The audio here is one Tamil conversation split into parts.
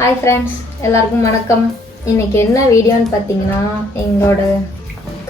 ஹாய் ஃப்ரெண்ட்ஸ் எல்லாருக்கும் வணக்கம். இன்னைக்கு என்ன வீடியோன்னு பார்த்தீங்கன்னா எங்களோட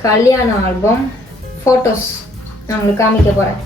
கல்யாண ஆல்பம் ஃபோட்டோஸ் நான் உங்களுக்கு காமிக்க போகிறேன்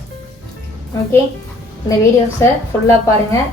ஓகே இந்த வீடியோஸை ஃபுல்லாக பாருங்கள்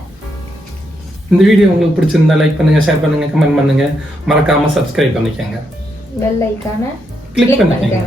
இந்த வீடியோ உங்களுக்கு பிடிச்சிருந்தா லைக் பண்ணுங்க ஷேர் பண்ணுங்க கமெண்ட் பண்ணுங்க. மறக்காம சப்ஸ்கிரைப் பண்ணிக்கோங்க. பெல் ஐக்கானை Click பண்ணிக்கங்க.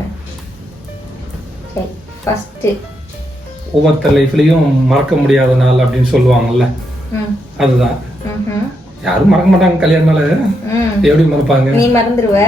சரி ஃபஸ்ட்டு ஒவ்வொருத்தர் லைஃப்லயும் மறக்க முடியாத நாள் அப்படின்னு சொல்லுவாங்கல்ல. அதுதான். யாரும் மறக்க மாட்டாங்க கல்யாண நாள். ம். எப்படி மறப்பாங்க? நீ மறந்துடுவ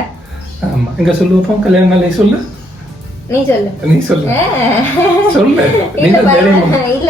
ஆமா. இங்க சொல்லுவோம் கல்யாண நீ சொல்லு. நீ சொல்லு. நீ சொல்லு. சொல்லு. நீ தான் தைரியமா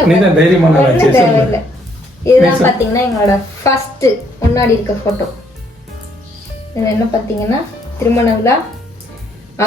நீ தான் ஒண்ணும் ஆச்சு சொல்லு. இதுதான் பாத்தீங்கன்னா எங்களோட ஃபர்ஸ்ட் முன்னாடி இருக்க போட்டோ இது என்ன பாத்தீங்கன்னா திருமண விழா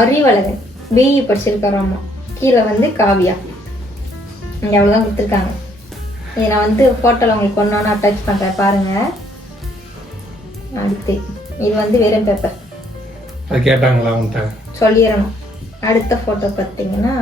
அறிவழகன். பிஇ படிச்சிருக்காராமா கீழே வந்து காவியா. இங்க அவ்வளவுதான் கொடுத்துருக்காங்க. இதை நான் வந்து போட்டோல உங்களுக்கு ஒன்னொன்னு அட்டாச் பண்றேன் பாருங்க. அடுத்து. இது வந்து வெறும் பேப்பர் அது கேட்டாங்களா அவன்கிட்ட சொல்லிடணும். அடுத்த ஃபோட்டோ பார்த்தீங்கன்னா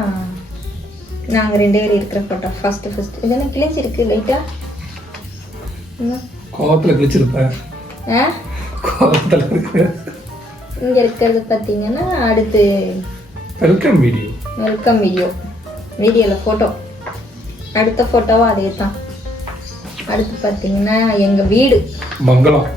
நாங்கள் ரெண்டு பேர் இருக்கிற ஃபோட்டோ ஃபஸ்ட்டு ஃபஸ்ட்டு இது என்ன கிழிச்சிருக்கு லைட்டாக கோவத்துல கிழிச்சிருப்ப. ஆ? கோவத்துல இருக்கு. இங்கே இருக்கிறது பார்த்தீங்கன்னா அடுத்து வெல்கம் வீடியோ வெல்கம் வீடியோ வீடியோவில் ஃபோட்டோ அடுத்த ஃபோட்டோவும் அதே தான் அடுத்து பார்த்தீங்கன்னா எங்கள் வீடு. மங்களம்.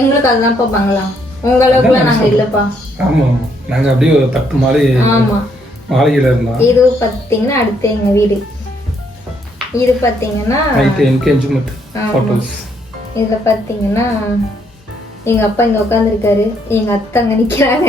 எங்களுக்கு அதுதான்ப்பா பங்களா. உங்களுக்குலாம் நாங்கள் இல்லைப்பா. ஆமா ஆமா நாங்க அப்படியே ஒரு தட்டு மாதிரி ஆமாம் மாளிகையில இருந்தோம். இது பார்த்தீங்கன்னா அடுத்து எங்கள் வீடு. இது பார்த்தீங்கன்னா நைட்டு என்கேஜ்மெண்ட் ஆமா. ஃபோட்டோஸ் இதில் பார்த்தீங்கன்னா எங்கள் அப்பா இங்கே உட்காந்துருக்காரு எங்கள் அத்தை அங்கே நிற்கிறாங்க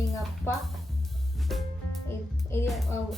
எங்கள் அப்பா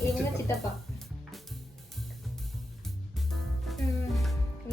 இவங்க சித்தப்பா.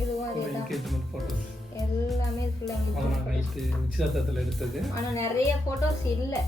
இதுவும் அதே தான் என்கேஜ்மெண்ட் ஃபோட்டோஸ் எல்லாமே ஃபுல்லாக எடுத்தது. ஆனால் நிறைய ஃபோட்டோஸ் இல்லை.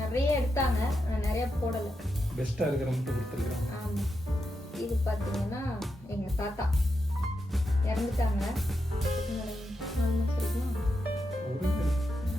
நிறைய எடுத்தாங்க ஆனால் நிறைய போடலை. பெஸ்ட்டாக இருக்கிற மட்டும் கொடுத்துருக்காங்க ஆமாம் இது பார்த்தீங்கன்னா எங்கள் தாத்தா. இறந்துட்டாங்க. நாலு மாதம் இருக்குமா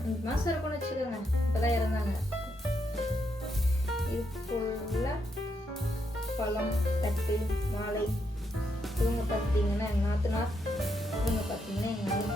அஞ்சு மாதம் இருக்கும்னு வச்சுக்கோங்க. இப்போதான் இறந்தாங்க. இது ஃபுல்லாக பழம் தட்டு மாலை. இவங்க பார்த்தீங்கன்னா எங்கள் நாத்தனார் இவங்க பார்த்தீங்கன்னா எங்கள்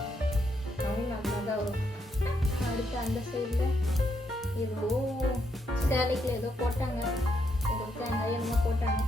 அவங்க நாத்தனார் தான் வரும். அடுத்து அந்த சைடில் ஏதோ சேலைக்கில் ஏதோ போட்டாங்க. ஏதோ தேங்காய் என்னமோ போட்டாங்க.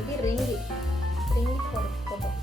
இது ரெங்கி. ரெங்கி போட்டோம்.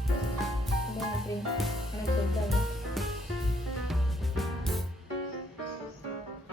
ரிங் சொல்லிட்டாங்க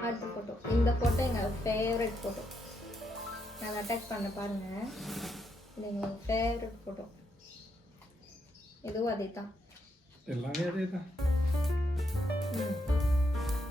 அடுத்த ஃபோட்டோ இந்த ஃபோட்டோ எங்கள் ஃபேவரட் ஃபோட்டோ நான் அட்டாச் பண்ண பாருங்க. இது எங்கள் ஃபேவரட் ஃபோட்டோ இதுவும் அதே தான் எல்லாமே அதே தான்.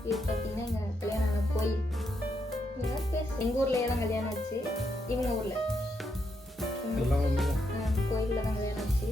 இது பார்த்தீங்கன்னா எங்கள் கல்யாணம் ஆன கோயில். எங்கள் ஊர்லேயே தான் கல்யாணம் ஆச்சு. இவங்க ஊரில். கோயிலில் தான் கல்யாணம் ஆச்சு.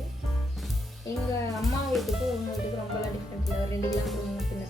எங்கள் அம்மா வீட்டுக்கு இவங்க வீட்டுக்கு ரொம்பலாம் டிஃப்ரெண்ட் இல்லை. ஒரு ரெண்டு கிலோமீட்டர் முன்ன பின்ன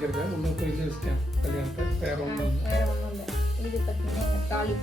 தான் ரொம்ப தூரம் பார்க்க முடியுமாண்டாங்க வைக்கிறத இன்னும் கோயிலே வச்சுட்டேன். கல்யாணத்தை. வேற ஒன்றும் இல்லை. வேற ஒன்றும் இல்லை. இது பார்த்தீங்கன்னா எங்கள் தாலி.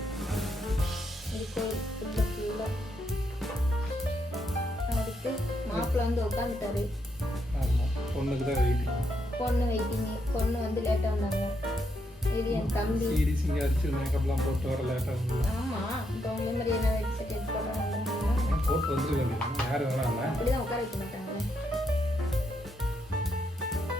அடுத்து மாப்பிள்ளை வந்து உட்காந்துட்டாரு ஆமாம் பொண்ணுக்கு தான் வெயிட்டிங் பொண்ணு வெயிட்டிங் பொண்ணு வந்து லேட்டாக வந்தாங்க. இது என் தம்பி. மேக்கப்லாம் போட்டு வர லேட்டாக ஆமாம் இப்போ உங்களே மாதிரி என்ன போட்டு வந்துருக்கேன் யார் வேணாம அப்படிதான் உட்கார வைக்க மாட்டாங்க.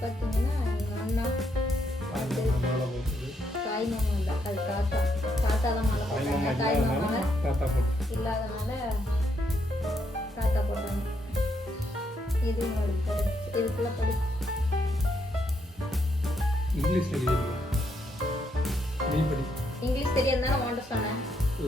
பார்த்தீங்கன்னா எங்கள் அண்ணா தாய் மாமா இல்லை அது தாத்தா. தாத்தா தான் மாலை தாய் போட்டாங்க. மாமா தாய் மாமா இல்லாதனால தாத்தா போட்டாங்க. இது என்னோட படி இதுக்குள்ள படி. இங்கிலீஷ் நீ படி. இங்கிலீஷ் தெரியும் தானே உன்கிட்ட சொன்னேன்.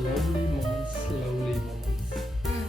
லவ்லி மொமெண்ட்ஸ் லவ்லி மொமெண்ட்ஸ் ம்.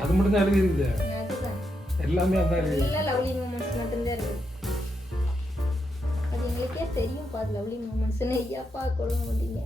அது மட்டும் தான் எழுதி இருக்குது அதுதான். எல்லாமே அதான் எழுதி இல்லை லவ்லி தெரியும் பாது லவ்லி மூமெண்ட்ஸ்னு ஐயாப்பா கொடுங்க முடியுங்க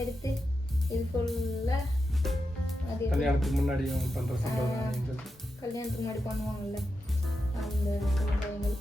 எடுத்து இது ஃபுல்லாக அது கல்யாணத்துக்கு முன்னாடியும் சம்பிரதாயங்கள் கல்யாணத்துக்கு முன்னாடி பண்ணுவாங்கல்ல அந்த சம்பிரதாயங்கள்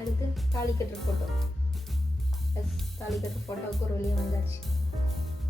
அடுத்து தாலி கட்டுற ஃபோட்டோ எஸ் தாலி கட்டுற ஃபோட்டோவுக்கு ஒரு வழியாக வந்தாச்சு.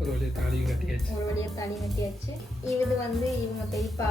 ஒரு வழியாக தாலியும் கட்டியாச்சு. ஒரு வழியாக தாலி கட்டியாச்சு. இது வந்து இவங்க பெரியப்பா.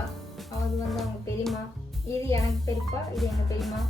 அது வந்து அவங்க பெரியம்மா. இது எனக்கு பெரியப்பா இது எங்க பெரியம்மா.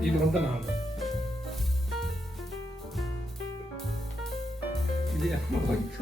இது வந்து இது ஒய்ஃப்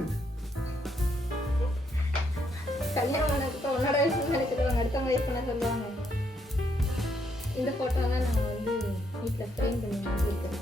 கல்யாணம் ஆனதுக்கு உன்னோட நினைச்சிருவாங்க வயசு என்ன சொல்லுவாங்க? இந்த போட்டோ தான் நாங்கள் வந்து வீட்டில் ஃப்ரேம் பண்ணி மாட்டிருக்கோம்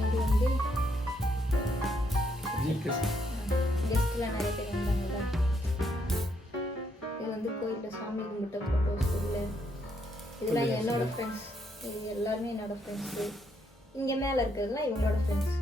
இது வந்து ஜிபிஎஸ் கெஸ்ட்லாம் நிறைய பேர் சாமி கும்பிட்ட ஃபோட்டோஸ் இல்லை இதெல்லாம் புரியுது. என்னோட ஃப்ரெண்ட்ஸ் இது எல்லாருமே என்னோட ஃப்ரெண்ட்ஸு இங்கே மேலே இருக்கிறதுலாம் இவங்களோட ஃப்ரெண்ட்ஸ்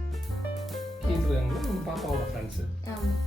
பாப்பாவோட ஃப்ரெண்ட்ஸு ஆமாம்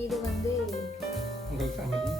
இது வந்து உங்கள் ஃபேமிலி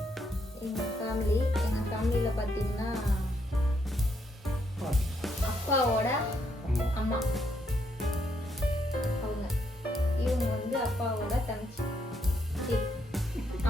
எங்கள் ஃபேமிலி எங்கள் ஃபேமிலியில் பார்த்தீங்கன்னா அப்பாவோட அம்மா. அவங்க. இவங்க வந்து அப்பாவோட தங்கச்சி.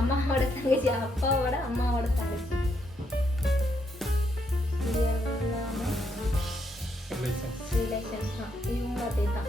அம்மாவோட தங்கச்சி அப்பாவோட அம்மாவோட தங்கச்சி. ரிலேஷன்ஸ் தான். இவங்க அதே தான்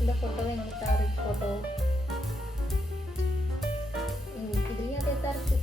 இந்த ஃபோட்டோவை என்னோட ஃபேவரட் ஃபோட்டோ இதுலேயும் அதே தான் இருக்கு.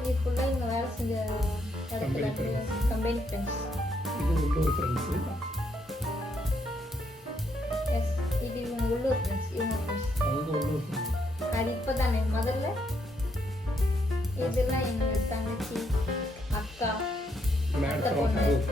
இது ஃபுல்லாக இவங்க வேலை செஞ்ச இடத்துல கம்பெனி ஃப்ரெண்ட்ஸ் இது உள்ளூர் ஃப்ரெண்ட்ஸு இவங்க ஃப்ரெண்ட்ஸ் இதெல்லாம் எங்கள் தங்கச்சி அக்கா மேட் அத்தை ஃப்ரம் பொண்ணு. கரூர்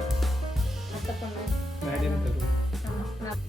அத்தை பொண்ணு மேட் இன் கரூர் ஆமாம் நான்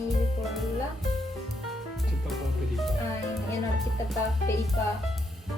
இது ஃபுல்லாக சித்தப்பா பெரியப்பா என்னோட சித்தப்பா பெரியப்பா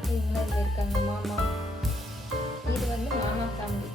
இவங்களும் இங்க இருக்காங்க மாமா இது வந்து மாமா ஃபேமிலி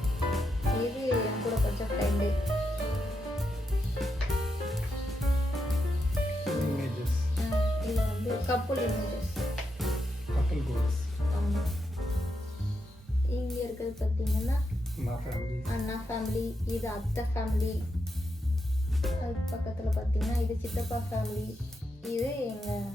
இது என் கூட கொஞ்சம் ஃப்ரெண்டு இமேஜஸ் இது வந்து கப்புள் இமேஜஸ் இருக்கிறது பார்த்தீங்கன்னா அண்ணா ஃபேமிலி இது அத்தை ஃபேமிலி அதுக்கு பக்கத்தில் பார்த்தீங்கன்னா இது சித்தப்பா ஃபேமிலி இது எங்கள்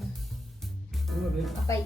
அப்பை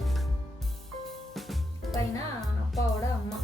அப்பைனா அப்பாவோட அம்மா.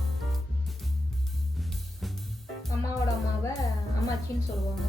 அம்மாவோட அம்மாவை அம்மாச்சின்னு சொல்லுவாங்க.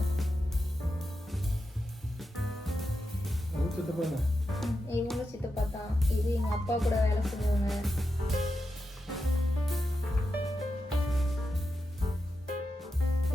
அது சித்தப்பா இவங்க சித்தப்பா தான். இது எங்கள் அப்பா கூட வேலை செஞ்சவங்க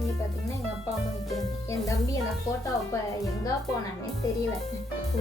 இங்கே பார்த்தீங்கன்னா எங்கள் அப்பா அம்மா நிற்கிறாங்க என் தம்பி என்னை ஃபோட்டோ அப்போ எங்கே போனானே தெரியல.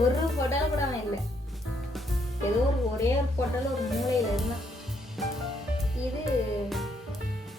ஒரு ஃபோட்டோ கூட அவன் இல்லை. ஏதோ ஒரு ஒரே ஒரு ஃபோட்டோவில் ஒரு மூலையில் இருந்தான். இது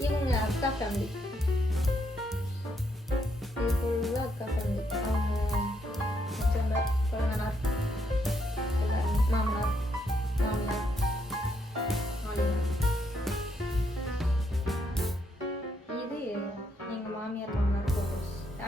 இவங்க அக்கா ஃபேமிலி இது ஃபுல்லாக அக்கா ஃபேமிலி அவங்க மச்சண்டார்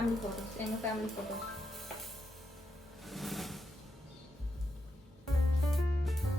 ஃபேமிலி ஃபோட்டோஸ் எங்கள் ஃபேமிலி ஃபோட்டோஸ்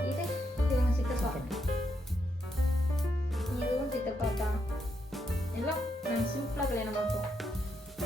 இது இவங்க சித்தப்பா இதுவும் சித்தப்பா தான் எல்லாம் நாங்கள் சிம்பிளாக கல்யாணம் பார்த்தோம்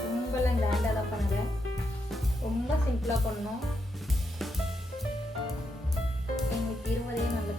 ரொம்பலாம் கிராண்டாக தான் பண்ணல ரொம்ப சிம்பிளாக பண்ணோம் எங்களுக்கு இருபதே நல்ல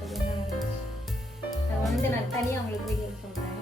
அது வந்து நான் தனியாக உங்களுக்கு வீடியோ சொல்கிறேன்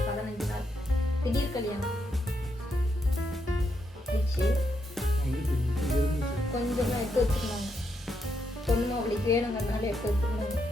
பதினஞ்சு நாள் திடீர் கல்யாணம் இருந்துச்சு கொஞ்சமாக எடுத்து வச்சுருந்தாங்க பொண்ணுமா அவளுக்கு வேணுங்கிறனால எடுத்து வச்சுருந்தாங்க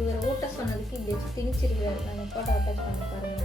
இவர் ஊட்ட சொன்னதுக்கு இப்படி வச்சு திணிச்சிருக்காரு நாங்கள் அட்டாச் பண்ண பாருங்க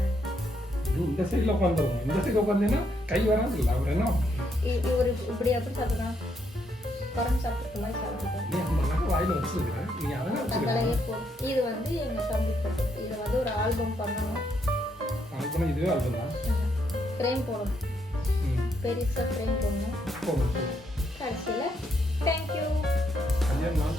இந்த சைடில் உட்காந்துருவோம் இந்த சைடு உட்காந்தீங்கன்னா கை வராது இல்லை அவர் என்ன இவர் இப்படி எப்படி சாப்பிட்றான் குறைஞ்சு சாப்பிட்ற மாதிரி சாப்பிட்டுருக்காரு வாயில் வச்சுருக்கிறேன் அதெல்லாம் தங்களையே இது வந்து எங்கள் தம்பி இது வந்து ஒரு ஆல்பம் பண்ணணும் அதுக்கு இதுவே ஆல்பம் தான் ஃப்ரேம் போடணும். பெருசாக போதும் போதும் கடைசியில் தேங்க்யூ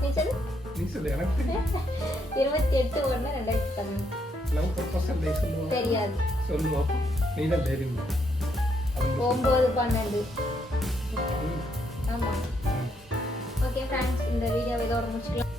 நீ சொல்லு. நீ சொல்லு எனக்கு தெரியும். இருபத்தி எட்டு ஒன்று ரெண்டாயிரத்தி பதினஞ்சு. லவ் ப்ரொபோசல் டே சொல்லுவோம். தெரியாது. சொல்லுவோம். நீ தான் தைரியம் ஒம்பது பன்னெண்டு. ஆமாம். ஓகே ஃப்ரெண்ட்ஸ் இந்த வீடியோ இதோட முடிச்சுக்கலாம்